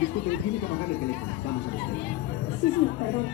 Disculpe, tiene que apagar el teléfono. Vamos a buscarlo. Sí, sí, perdón.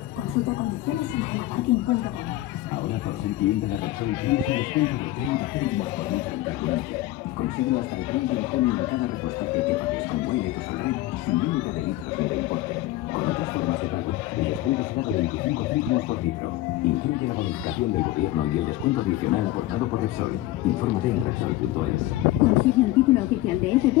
Consulta condiciones en gelaparking.com. Ahora por ser cliente de Repsol tienes un descuento de 30 céntimos por litro en. Consíguelo hasta el 30 de junio en cada repostaje que pagues con Wilet o Solred sin límite de litros ni de importe. Con otras formas de pago, el descuento será de 25 céntimos por litro. Incluye la bonificación del gobierno y el descuento adicional aportado por Repsol. Infórmate en Repsol.es. Consigue el título oficial FP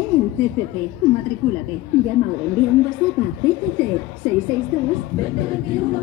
en CCC. Matricúlate. Llama o envía un WhatsApp a CCC 662 2021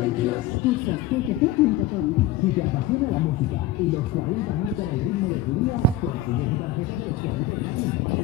Pulsa ccc.com. Si te apasiona la música y los 40 marcan el ritmo de tu día, consigue tu tarjeta de los 40 años.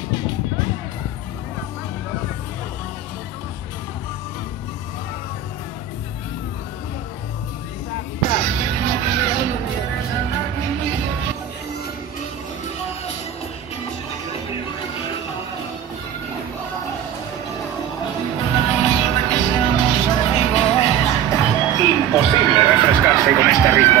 imposible refrescarse con este ritmo.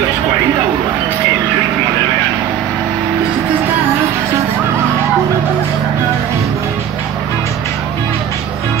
Los 40 Urban, el ritmo del verano.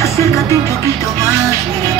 Acércate un poquito más.